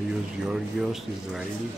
I use Georgios Israeli.